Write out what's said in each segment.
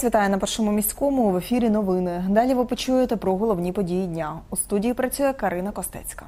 Вас вітаю на першому міському в ефірі. Новини. Далі ви почуєте про головні події дня. У студії працює Карина Костецька.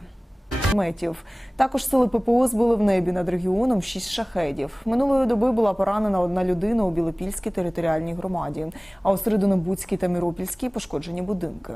Метів також сили ППО збили в небі над регіоном шість шахедів. Минулої доби була поранена одна людина у Білопільській територіальній громаді. А у Середонобудській та Міропільській пошкоджені будинки.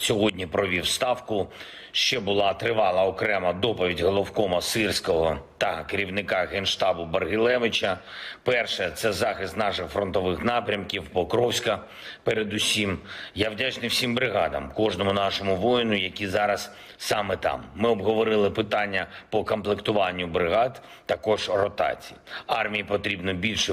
Сьогодні провів ставку. Ще була тривала окрема доповідь головкома Сирського та керівника генштабу Баргілевича. Перше це захист наших фронтових напрямків Покровська. Передусім, я вдячний всім бригадам, кожному нашому воїну, які зараз саме там. Ми обговорили питання по комплектуванню бригад, також ротації. Армії потрібно більше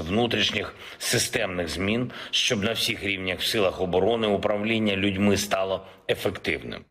внутрішніх системних змін, щоб на всіх рівнях в силах оборони управління людьми стало ефективним.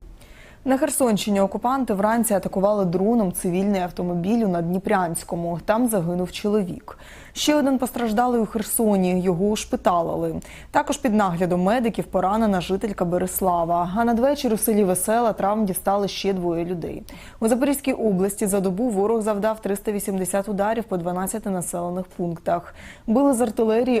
На Херсонщині окупанти вранці атакували дроном цивільний автомобіль у Надніпрянському. Там загинув чоловік. Ще один постраждалий у Херсоні. Його ушпиталили. Також під наглядом медиків поранена жителька Береслава. А надвечір у селі Весела травм дістали ще двоє людей. У Запорізькій області за добу ворог завдав 380 ударів по 12 населених пунктах. Били з артилерії,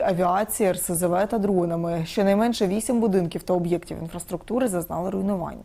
авіації, РСЗВ та дронами. Щонайменше 8 будинків та об'єктів інфраструктури зазнали руйнувань.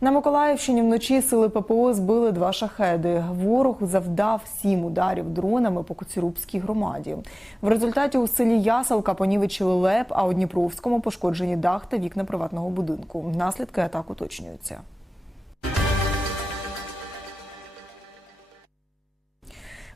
На Миколаївщині вночі сили ППО збили два шахеди. Ворог завдав сім ударів дронами по Коцюрубській громаді. В результаті у селі Ясалка понівечили леп, а у Дніпровському пошкоджені дах та вікна приватного будинку. Наслідки атак уточнюються.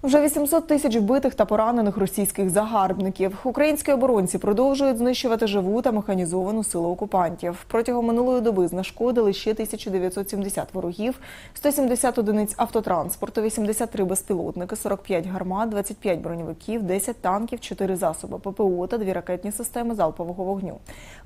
Вже 800 тисяч вбитих та поранених російських загарбників. Українські оборонці продовжують знищувати живу та механізовану силу окупантів. Протягом минулої доби знешкодили ще 1970 ворогів, 170 одиниць автотранспорту, 83 безпілотники, 45 гармат, 25 броньовиків, 10 танків, 4 засоби ППО та 2 ракетні системи залпового вогню.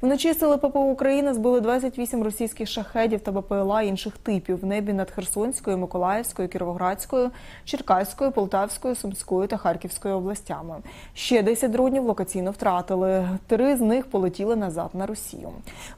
Вночі сили ППО України збили 28 російських шахедів та БПЛА інших типів в небі над Херсонською, Миколаївською, Кіровоградською, Черкаською, Полтавською, Сумською та Харківською областями. Ще 10 дронів локаційно втратили. Три з них полетіли назад на Росію.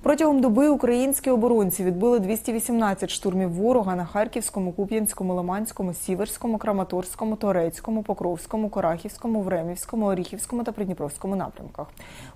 Протягом доби українські оборонці відбили 218 штурмів ворога на Харківському, Куп'янському, Лиманському, Сіверському, Краматорському, Торецькому, Покровському, Корахівському, Времівському, Оріхівському та Придніпровському напрямках.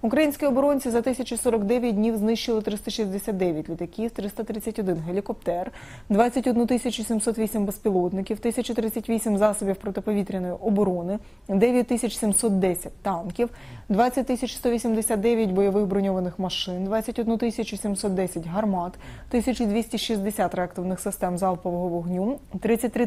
Українські оборонці за 1049 днів знищили 369 літаків, 331 гелікоптер, 21 708 безпілотників, 1038 засобів протиповітряної оборони, 9710 танків, 20 189 бойових броньованих машин, 21 710 гармат, 1260 реактивних систем залпового вогню, 33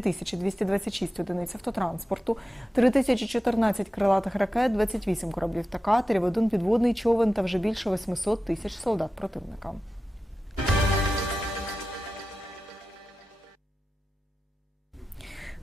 226 одиниць автотранспорту, 3014 крилатих ракет, 28 кораблів та катерів, один підводний човен та вже більше 800 тисяч солдат противника.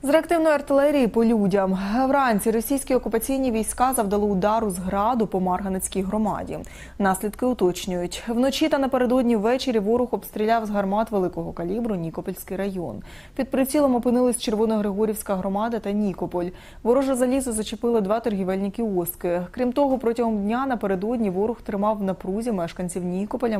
З реактивної артилерії по людям вранці російські окупаційні війська завдали удару з граду по Марганецькій громаді. Наслідки уточнюють вночі та напередодні ввечері. Ворог обстріляв з гармат великого калібру Нікопольський район. Під прицілом опинились Червоногригорівська громада та Нікополь. Вороже залізо зачепили два торгівельні кіоски. Крім того, протягом дня напередодні ворог тримав в напрузі мешканців Нікополя,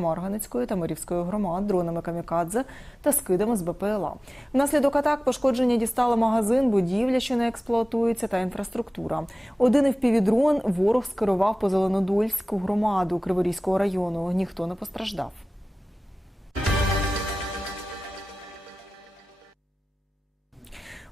Марганецької та Марівської громад дронами камікадзе та скидами з БПЛА. Внаслідок атак пошкодження дістали магазин, будівля, що не експлуатується, та інфраструктура. Один FPV-дрон ворог скерував по Зеленодольську громаду Криворізького району. Ніхто не постраждав.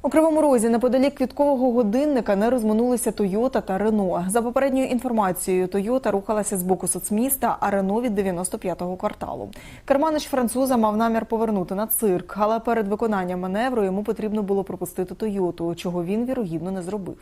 У Кривому Розі неподалік квіткового годинника не розминулися Тойота та Рено. За попередньою інформацією, Тойота рухалася з боку соцміста, а Рено від 95-го кварталу. Керманич француза мав намір повернути на цирк, але перед виконанням маневру йому потрібно було пропустити Тойоту, чого він вірогідно не зробив.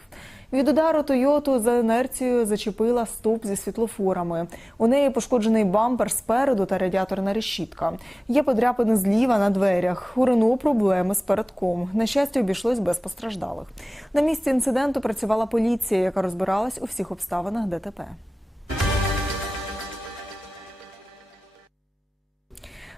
Від удару Тойоту за інерцією зачепила стовп зі світлофорами. У неї пошкоджений бампер спереду та радіаторна решітка. Є подряпини зліва на дверях. У Рено проблеми з передком. На щастя, обійшлось без постраждалих. На місці інциденту працювала поліція, яка розбиралась у всіх обставинах ДТП.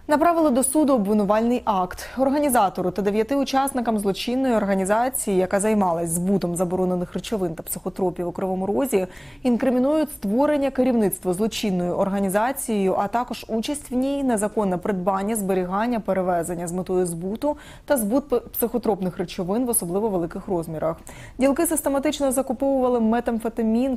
Направили до суду обвинувальний акт. Організатору та дев'яти учасникам злочинної організації, яка займалась збутом заборонених речовин та психотропів у Кривому Розі, інкримінують створення керівництва злочинною організацією, а також участь в ній, незаконне придбання, зберігання, перевезення з метою збуту та збут психотропних речовин в особливо великих розмірах. Ділки систематично закуповували метамфетамін,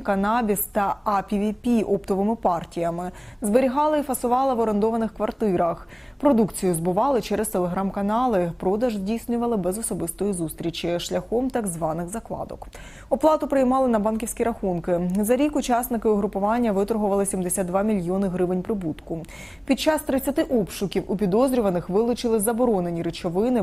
канабіс та АПВП оптовими партіями, зберігали і фасували в орендованих квартирах. Продукцію збували через телеграм-канали. Продаж здійснювали без особистої зустрічі шляхом так званих закладок. Оплату приймали на банківські рахунки. За рік учасники угрупування виторгували 72 мільйони гривень прибутку. Під час 30 обшуків у підозрюваних вилучили заборонені речовини,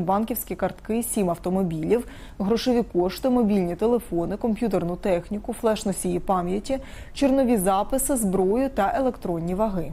банківські картки, сім автомобілів, грошові кошти, мобільні телефони, комп'ютерну техніку, флеш-носії пам'яті, чорнові записи, зброю та електронні ваги.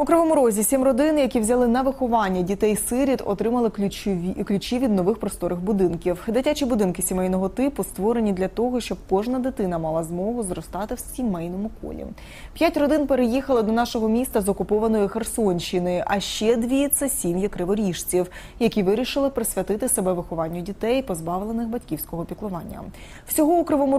У Кривому Розі сім родин, які взяли на виховання дітей-сиріт, отримали ключові ключі від нових просторих будинків. Дитячі будинки сімейного типу створені для того, щоб кожна дитина мала змогу зростати в сімейному колі. П'ять родин переїхали до нашого міста з окупованої Херсонщини. А ще дві це сім'ї криворіжців, які вирішили присвятити себе вихованню дітей, позбавлених батьківського піклування. Всього у Кривому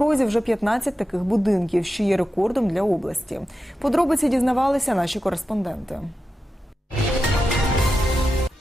Розі вже 15 таких будинків, що є рекордом для області. Подробиці дізнавалися наші кореспонденти.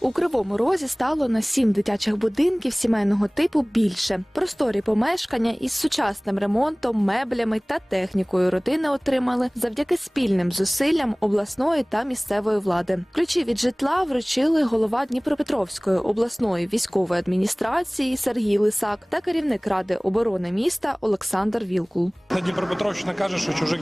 У Кривому Розі стало на сім дитячих будинків сімейного типу більше. Просторі помешкання із сучасним ремонтом, меблями та технікою родини отримали завдяки спільним зусиллям обласної та місцевої влади. Ключі від житла вручили голова Дніпропетровської обласної військової адміністрації Сергій Лисак та керівник ради оборони міста Олександр Вілкул. На Дніпропетровщина каже, що чужих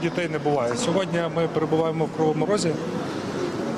дітей не буває. Сьогодні ми перебуваємо в Кривому Розі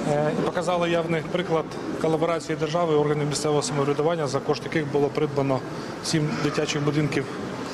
і показали явний приклад колаборації держави і органів місцевого самоврядування, за кошти яких було придбано сім дитячих будинків,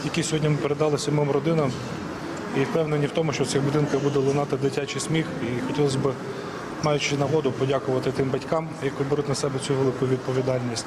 які сьогодні ми передали сімом родинам. І впевнені в тому, що в цих будинках буде лунати дитячий сміх. І хотілося б, маючи нагоду, подякувати тим батькам, які беруть на себе цю велику відповідальність,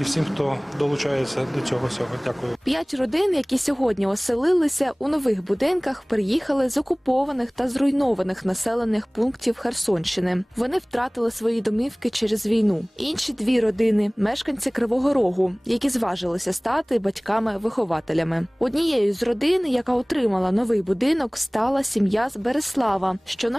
і всім, хто долучається до цього всього. Дякую. П'ять родин, які сьогодні оселилися у нових будинках, приїхали з окупованих та зруйнованих населених пунктів Херсонщини. Вони втратили свої домівки через війну. Інші дві родини мешканці Кривого Рогу, які зважилися стати батьками-вихователями. Однією з родин, яка отримала новий будинок, стала сім'я з Береслава, що на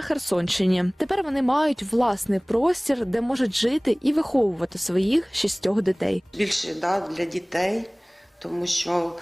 Херсонщині. Тепер вони мають власний простір, де можуть жити і виховувати своїх шістьох дітей. Більше да, для дітей, тому що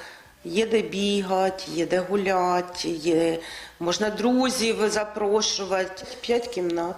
є де бігати, є де гуляти, є, можна друзів запрошувати. П'ять кімнат,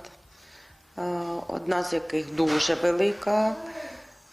е, одна з яких дуже велика.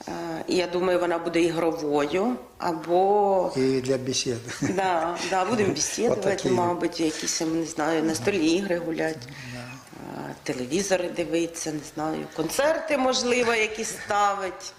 е, І я думаю, вона буде ігровою або и для бесед. да, да, будемо бесідувати, мабуть, якісь не знаю, на столі ігри гуляти, е, телевізори дивитися, не знаю, концерти, можливо, якісь ставить.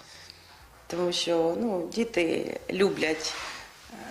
Тому що ну, діти люблять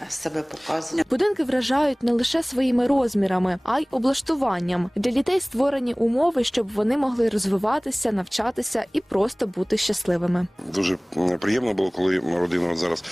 себе показувати. Будинки вражають не лише своїми розмірами, а й облаштуванням. Для дітей створені умови, щоб вони могли розвиватися, навчатися і просто бути щасливими. Дуже приємно було, коли родина зараз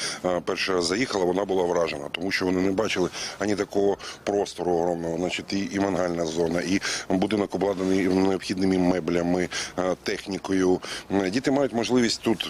перший раз заїхала, вона була вражена, тому що вони не бачили ані такого простору огромного, значить, і, і мангальна зона, і будинок обладнаний необхідними меблями, технікою. Діти мають можливість тут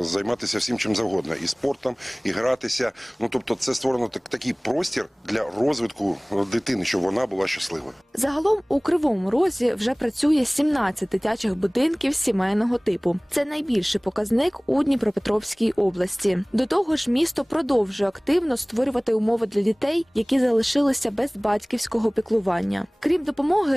займатися всім чим завгодно, і спортом, і гратися. Ну тобто, це створено так, такий простір для розвитку е, дитини, щоб вона була щасливою. Загалом у Кривому Розі вже працює 17 дитячих будинків сімейного типу. Це найбільший показник у Дніпропетровській області. До того ж, місто продовжує активно створювати умови для дітей, які залишилися без батьківського піклування. Крім допомоги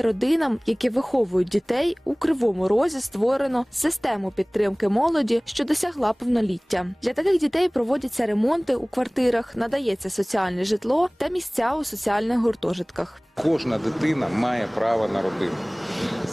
родинам, які виховують дітей, у Кривому Розі створено систему підтримки молоді, що досягла повноліття. Для таких дітей проводяться ремонти у квартирах, надається соціальне житло та місця у соціальних гуртожитках. Кожна дитина має право на родину.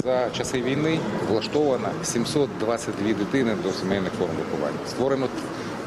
За часи війни влаштовано 722 дитини до сімейних форм виховання. Створено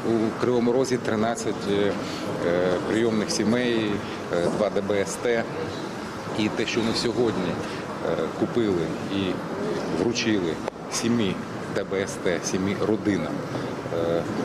у Кривому Розі 13 е, е, прийомних сімей, е, 2 ДБСТ. І те, що ми сьогодні е, купили і вручили сімі ДБСТ, сімі родинам е,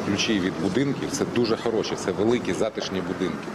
ключі від будинків, це дуже хороші, це великі затишні будинки.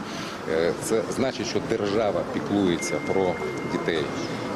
Е, Це значить, що держава піклується про дітей.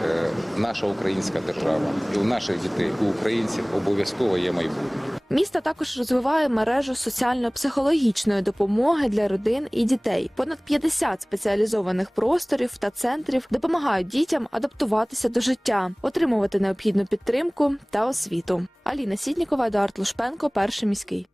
Е, Наша українська держава і у наших дітей, у українців обов'язково є майбутнє. Місто також розвиває мережу соціально-психологічної допомоги для родин і дітей. Понад 50 спеціалізованих просторів та центрів допомагають дітям адаптуватися до життя, отримувати необхідну підтримку та освіту. Аліна Сітнікова, Едуард Лушпенко, перший міський.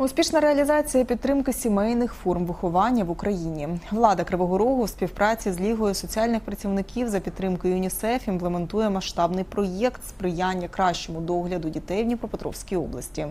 Успішна реалізація підтримки сімейних форм виховання в Україні. Влада Кривого Рогу в співпраці з Лігою соціальних працівників за підтримки ЮНІСЕФ імплементує масштабний проєкт сприяння кращому догляду дітей в Дніпропетровській області.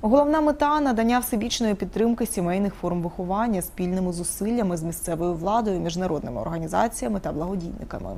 Головна мета надання всебічної підтримки сімейних форм виховання спільними зусиллями з місцевою владою, міжнародними організаціями та благодійниками.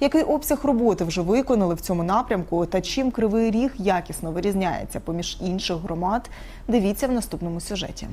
Який обсяг роботи вже виконали в цьому напрямку та чим кривий ріг якісно вирізняється поміж інших громад? Дивіться в наступному сюжеті.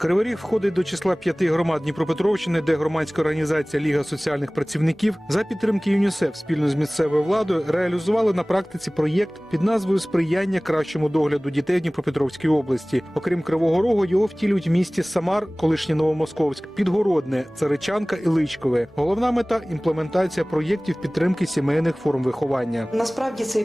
Кривий Ріг входить до числа п'яти громад Дніпропетровщини, де громадська організація Ліга соціальних працівників за підтримки ЮНІСЕФ спільно з місцевою владою реалізували на практиці проєкт під назвою Сприяння кращому догляду дітей в Дніпропетровській області. Окрім Кривого Рогу, його втілюють в місті Самар, колишнє Новомосковськ, Підгородне, Царичанка і Личкове. Головна мета імплементація проєктів підтримки сімейних форм виховання. Насправді цей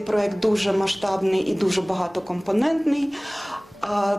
проект дуже масштабний і дуже багатокомпонентний.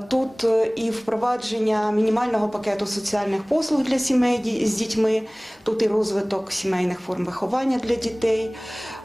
Тут е, і впровадження мінімального пакету соціальних послуг для сімей з дітьми, тут і розвиток сімейних форм виховання для дітей,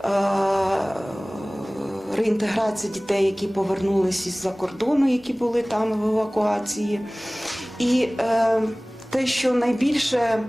е, реінтеграція дітей, які повернулись із-за кордону, які були там в евакуації. І е, те, що найбільше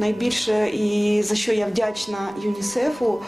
Найбільше і за що я вдячна ЮНІСЕФу,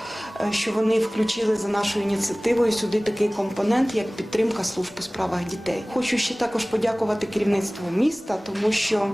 е, що вони включили за нашою ініціативою сюди такий компонент, як підтримка служб у справах дітей. Хочу ще також подякувати керівництву міста, тому що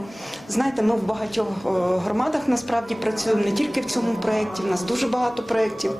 знаєте, ми в багатьох е, громадах насправді працюємо не тільки в цьому проєкті, в нас дуже багато проєктів,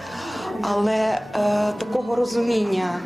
але е, такого розуміння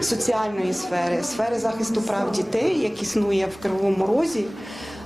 соціальної сфери, сфери захисту прав дітей, як існує в Кривому Розі.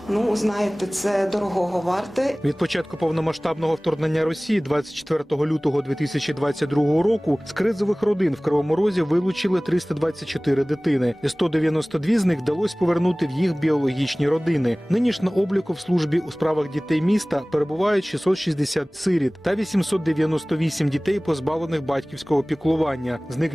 Ну, знаєте, це дорогого варте. Від початку повномасштабного вторгнення Росії 24 лютого 2022 року з кризових родин в Кривому Розі вилучили 324 дитини, і 192 з них вдалося повернути в їх біологічні родини. Нині ж на обліку в службі у справах дітей міста перебувають 660 сиріт та 898 дітей, позбавлених батьківського піклування. З них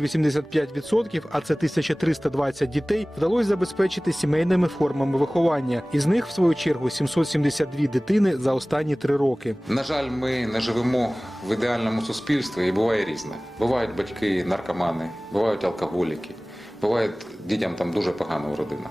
85%, а це 1320 дітей, вдалося забезпечити сімейними формами виховання. Із них, в свою чергу, 772 дитини за останні три роки. На жаль, ми не живемо в ідеальному суспільстві і буває різне. Бувають батьки наркомани, бувають алкоголіки, бувають дітям там дуже погано в родинах.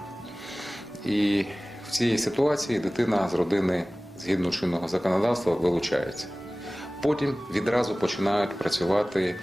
І в цій ситуації дитина з родини згідно чинного законодавства вилучається. Потім відразу починають працювати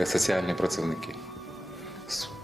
е, соціальні працівники.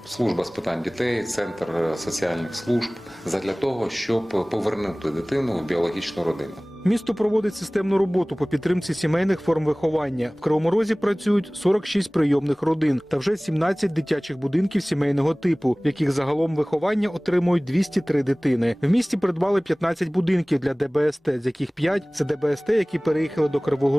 Служба з питань дітей, центр е, соціальних служб задля того, щоб повернути дитину в біологічну родину. Місто проводить системну роботу по підтримці сімейних форм виховання. В Кривому Розі працюють 46 прийомних родин та вже 17 дитячих будинків сімейного типу, в яких загалом виховання отримують 203 дитини. В місті придбали 15 будинків для ДБСТ, з яких 5 – це ДБСТ, які переїхали до Кривого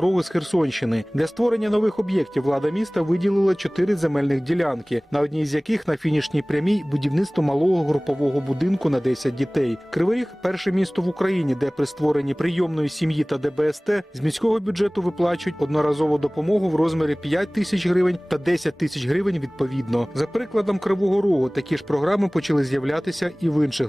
Рогу з Херсонщини. Для створення нових об'єктів влада міста виділила 4 земельних ділянки, на одній з яких на фінішній прямій будівництво малого групового будинку на 10 дітей. Кривий Ріг – перше місто в Україні, де при створенні прийомної сім'ї та ДБСТ з міського бюджету виплачують одноразову допомогу в розмірі 5 тисяч гривень та 10 тисяч гривень відповідно. За прикладом Кривого Рогу такі ж програми почали з'являтися і в інших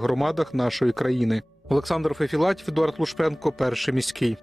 громадах нашої країни. Олександр Фефілатів, Едуард Лушпенко, перший міський.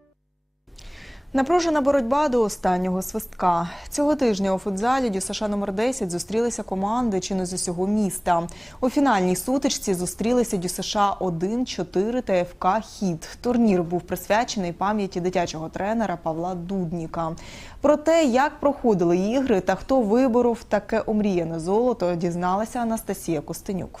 Напружена боротьба до останнього свистка. Цього тижня у футзалі ДЮСШ номер 10 зустрілися команди чи не з усього міста. У фінальній сутичці зустрілися ДЮСШ 1-4 та ФК Хід. Турнір був присвячений пам'яті дитячого тренера Павла Дудніка. Про те, як проходили ігри та хто виборов таке омріяне золото, дізналася Анастасія Костенюк.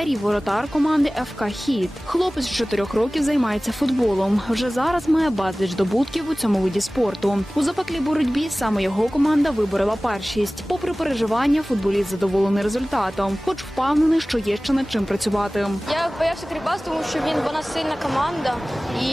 Валерій воротар команди ФК Хіт. Хлопець чотирьох років займається футболом. Вже зараз має безліч здобутків у цьому виді спорту. У запеклій боротьбі саме його команда виборола першість. Попри переживання, футболіст задоволений результатом, хоч впевнений, що є ще над чим працювати. Я боявся Кривбас, тому що він вона сильна команда. І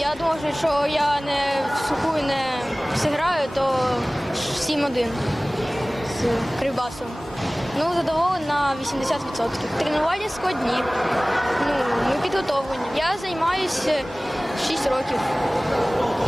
я думав, що я не в не зіграю, то 7-1 з. Ну, задоволений на 80%. Тренування складні. Ну, ми підготовлені. Я займаюся 6 років.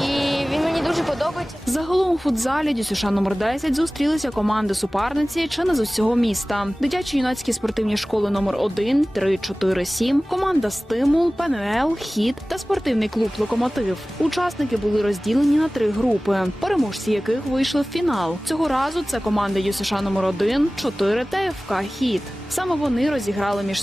І він мені дуже подобається. Загалом у футзалі ДЮСШ номер 10 зустрілися команди суперниці чи не з усього міста. Дитячі юнацькі спортивні школи номер 1, 3, 4, 7, команда Стимул, ПНЛ, Хіт та спортивний клуб Локомотив. Учасники були розділені на три групи, переможці яких вийшли в фінал. Цього разу це команда ЮСШ номер 1, 4 та ФК Хіт. Саме вони розіграли між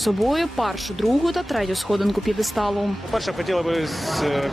собою першу, другу та третю сходинку п'єдесталу. По-перше, хотіли би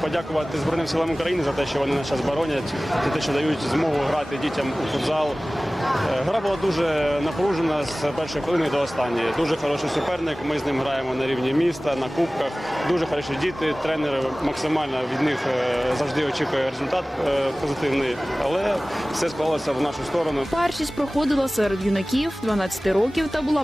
подякувати Збройним силам України за те, що вони нас зараз боронять, за те, що дають змогу грати дітям у футзал. Е, Гра була дуже напружена з першої хвилини до останньої. Дуже хороший суперник. Ми з ним граємо на рівні міста, на кубках. Дуже хороші діти. Тренер максимально від них е, завжди очікує результат е, позитивний, але все склалося в нашу сторону. Першість проходила серед юнаків 12 років та була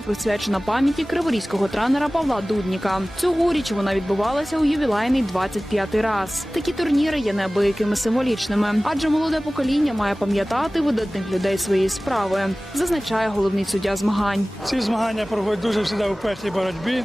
присвячена пам'яті криворізького тренера Павла Дудніка. Цьогоріч вона відбувалася у ювілейний 25-й раз. Такі турніри є неабиякими символічними, адже молоде покоління має пам'ятати видатних людей своєї справи, зазначає головний суддя змагань. Ці змагання проходять дуже завжди у першій боротьбі.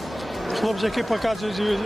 Хлопчики показують е,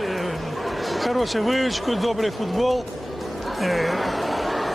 хорошу вивічку, добрий футбол.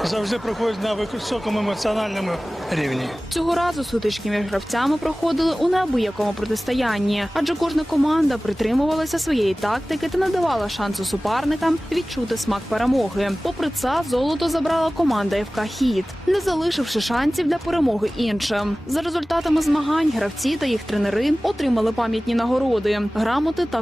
Завжди проходять на високому емоціональному рівні. Цього разу сутички між гравцями проходили у неабиякому протистоянні, адже кожна команда притримувалася своєї тактики та надавала шансу суперникам відчути смак перемоги. Попри це, золото забрала команда ФК Хіт, не залишивши шансів для перемоги іншим. За результатами змагань гравці та їх тренери отримали пам'ятні нагороди, грамоти та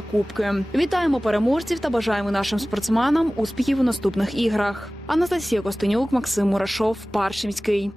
кубки. Вітаємо переможців та бажаємо нашим спортсменам успіхів у наступних іграх. Анастасія Костенюк, Максим Мурашов, Паршівський.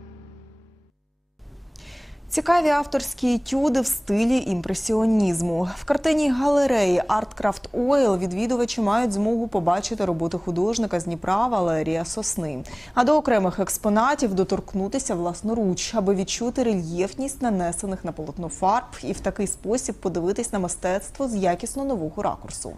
Цікаві авторські етюди в стилі імпресіонізму. В картині галереї Artcraft Oil відвідувачі мають змогу побачити роботи художника з Дніпра Валерія Сосни. А до окремих експонатів доторкнутися власноруч, аби відчути рельєфність нанесених на полотно фарб і в такий спосіб подивитись на мистецтво з якісно нового ракурсу.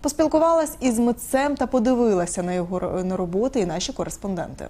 Поспілкувалась із митцем та подивилася на його на роботи і наші кореспонденти.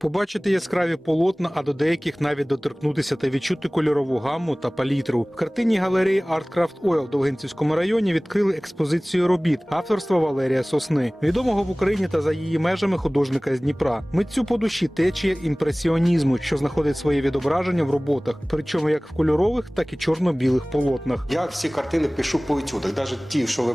Побачити яскраві полотна, а до деяких навіть доторкнутися та відчути кольорову гамму та палітру. В картині галереї Artcraft Oil в Довгинцівському районі відкрили експозицію робіт авторства Валерія Сосни, відомого в Україні та за її межами художника з Дніпра. Митцю по душі течія імпресіонізму, що знаходить своє відображення в роботах, причому як в кольорових, так і чорно-білих полотнах. Я всі картини пишу по етюдах. Навіть ті, що ви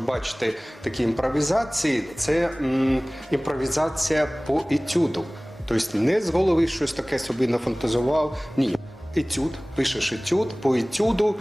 бачите, такі імпровізації, це м, імпровізація по етюду. Тобто не з голови щось таке собі нафантазував. Ні. Етюд, пишеш етюд, по етюду,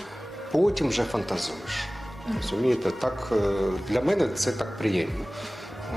потім вже фантазуєш. Розумієте, так е, для мене це так приємно.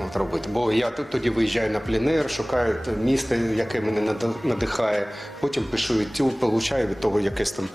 От, робити. Бо я тоді виїжджаю на пленер, шукаю місце, яке мене надихає. Потім пишу етюд, получаю від того якесь там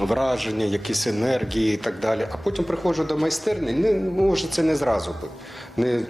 враження, якісь енергії і так далі. А потім приходжу до майстерні. Не, може, це не зразу би. Не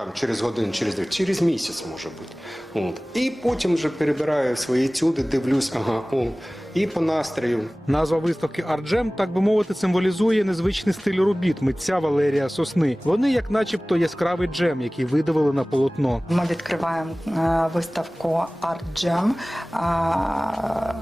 там через годину, через дві, через місяць може бути. От. І потім вже перебираю свої етюди, дивлюсь, ага, о, і по настрою. Назва виставки «Арджем», так би мовити, символізує незвичний стиль робіт митця Валерія Сосни. Вони, як начебто, яскравий джем, який видавили на полотно. Ми відкриваємо е, виставку Jam. Е,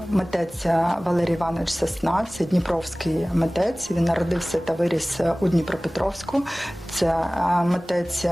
Митець Валерій Іванович Сосна, це дніпровський митець. Він народився та виріс у Дніпропетровську. Це е, митець,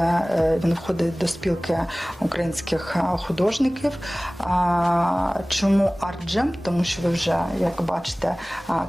він входить до спілки українських художників. Чому Jam? Тому що ви вже, як бачите,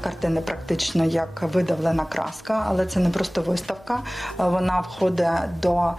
картини практично як видавлена краска, але це не просто виставка. Вона входить до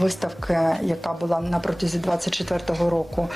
виставки, яка була на протязі 24-го року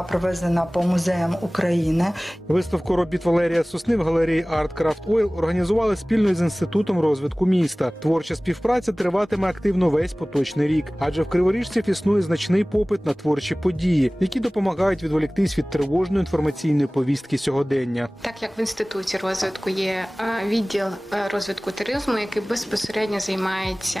проведена по музеям України. Виставку робіт Валерія Сосни в галереї Artcraft Oil організували спільно з інститутом розвитку міста. Творча співпраця триватиме активно весь поточний рік, адже в криворіжців існує значний попит на творчі події, які допомагають відволіктись від тривожної інформаційної повістки повістки сьогодення. Так як в інституті розвитку є е, відділ е, розвитку туризму, який безпосередньо займається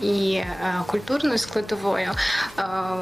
і е, культурною складовою,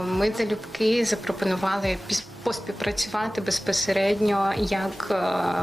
ми залюбки запропонували поспівпрацювати безпосередньо як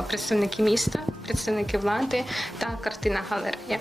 представники міста, представники влади та картина галерея.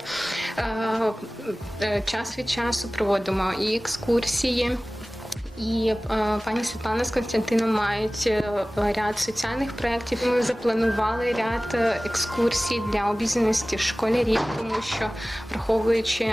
Час від часу проводимо і екскурсії. І е, пані Світлана з Константином мають е, ряд соціальних проєктів. Ми запланували ряд е, екскурсій для обізнаності школярів, тому що враховуючи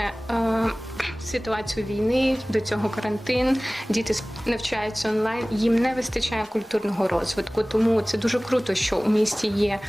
ситуацію війни, до цього карантин, діти навчаються онлайн, їм не вистачає культурного розвитку. Тому це дуже круто, що у місті є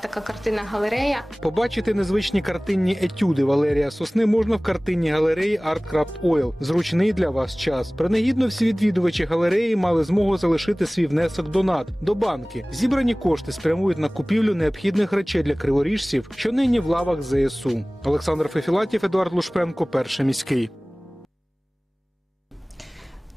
така картина галерея. Побачити незвичні картинні етюди Валерія Сосни можна в картинній галереї Art Craft Oil. Зручний для вас час. Принагідно всі відвідувачі галереї мали змогу залишити свій внесок донат до банки. Зібрані кошти спрямують на купівлю необхідних речей для криворіжців, що нині в лавах ЗСУ. Олександр Фефілатів, Едуард Лушпенко, перший міський.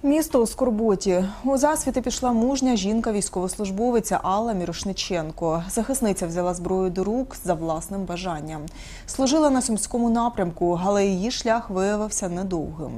Місто у Скорботі. У засвіти пішла мужня жінка-військовослужбовиця Алла Мірошниченко. Захисниця взяла зброю до рук за власним бажанням. Служила на сумському напрямку, але її шлях виявився недовгим.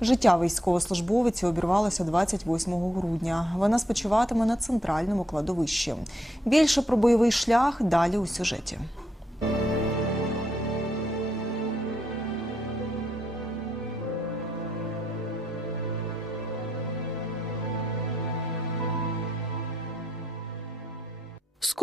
Життя військовослужбовиці обірвалося 28 грудня. Вона спочиватиме на центральному кладовищі. Більше про бойовий шлях далі у сюжеті.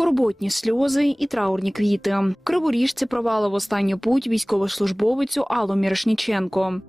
Скорботні сльози і траурні квіти. Криворіжці провали в останню путь військовослужбовицю Аллу Мірошніченко.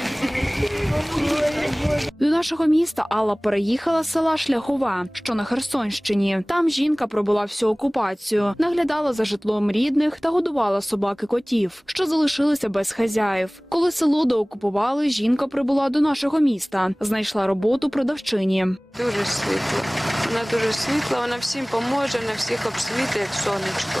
До нашого міста Алла переїхала з села Шляхова, що на Херсонщині. Там жінка пробула всю окупацію, наглядала за житлом рідних та годувала собак і котів, що залишилися без хазяїв. Коли село доокупували, жінка прибула до нашого міста, знайшла роботу продавчині. Дуже світла. Вона дуже світла, вона всім поможе, на всіх обсвіти, як сонечко.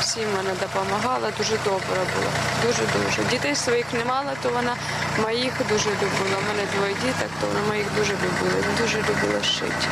Всім вона допомагала, дуже добра була. Дуже дуже. Дітей своїх не мала, то вона моїх дуже любила. У мене двоє діток, то вона моїх дуже любила. Дуже любила шити.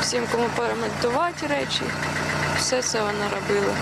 Всім, кому поремонтувати речі, все це вона робила.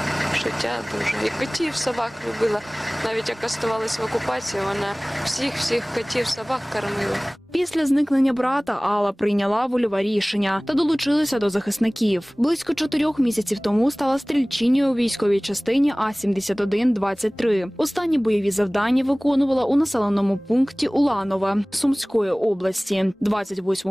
Шиття дуже. І котів, собак любила. Навіть як оставалась в окупації, вона всіх всіх котів, собак кормила. Після зникнення брата Алла прийняла вольове рішення та долучилася до захисників. Близько чотирьох місяців тому стала стрільчиною у військовій частині А 7123 Останні бойові завдання виконувала у населеному пункті Уланове Сумської області. 28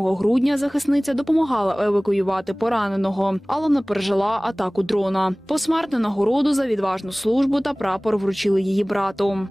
грудня захисниця допомагала евакуювати пораненого. Алла не пережила атаку дрона. Посмертну нагороду за відважну службу та прапор вручили її брату.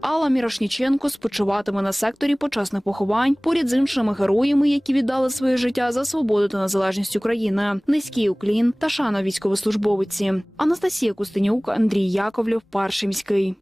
Алла Мірошніченко спочиватиме на секторі почесних поховань поряд з іншими героями, які віддали своє життя за свободу та незалежність України. Низький уклін та шана військовослужбовиці. Анастасія Кустенюк, Андрій Яковлєв, перший міський.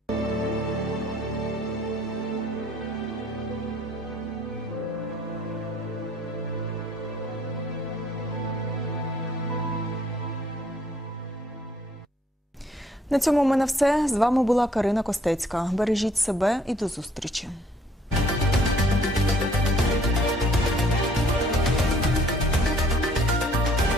На цьому в мене все. З вами була Карина Костецька. Бережіть себе і до зустрічі.